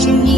Your faith